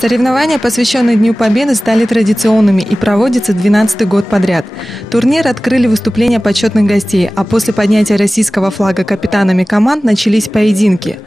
Соревнования, посвященные Дню Победы, стали традиционными и проводятся 12 год подряд. Турнир открыли выступления почетных гостей, а после поднятия российского флага капитанами команд начались поединки.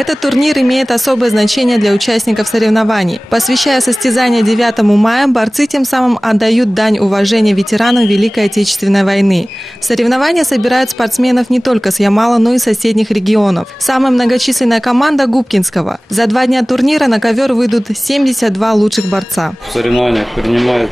Этот турнир имеет особое значение для участников соревнований. Посвящая состязания 9 мая, борцы тем самым отдают дань уважения ветеранам Великой Отечественной войны. Соревнования собирают спортсменов не только с Ямала, но и соседних регионов. Самая многочисленная команда Губкинского. За два дня турнира на ковер выйдут 72 лучших борца. В соревнованиях принимают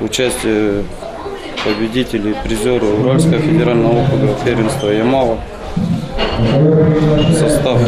участие победители, призеры Уральского федерального округа, первенства Ямала состав,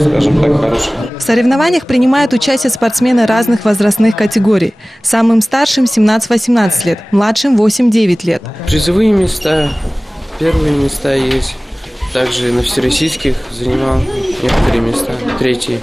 скажем так, хороший. В соревнованиях принимают участие спортсмены разных возрастных категорий. Самым старшим 17-18 лет, младшим 8-9 лет. Призовые места, первые места есть. Также на всероссийских занимал некоторые места, третьи.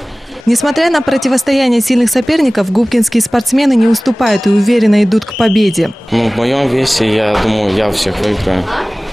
Несмотря на противостояние сильных соперников, губкинские спортсмены не уступают и уверенно идут к победе. Ну, в моем весе, я думаю, я всех выиграю.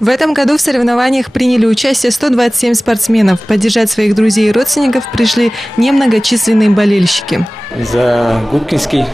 В этом году в соревнованиях приняли участие 127 спортсменов. Поддержать своих друзей и родственников пришли немногочисленные болельщики. За Губкинский,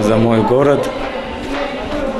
за мой город.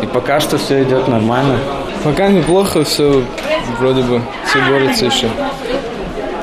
И пока что все идет нормально. Пока неплохо, все вроде бы, все борются еще.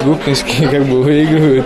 Губкинские как бы выигрывают.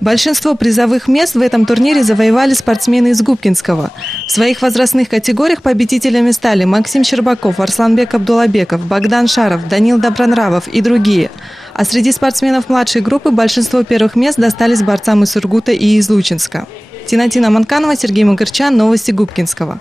Большинство призовых мест в этом турнире завоевали спортсмены из Губкинского. В своих возрастных категориях победителями стали Максим Щербаков, Арсланбек Абдулабеков, Богдан Шаров, Данил Добронравов и другие. А среди спортсменов младшей группы большинство первых мест достались борцам из Сургута и из Лучинска. Тинатина Манканова, Сергей Магарчан, Новости Губкинского.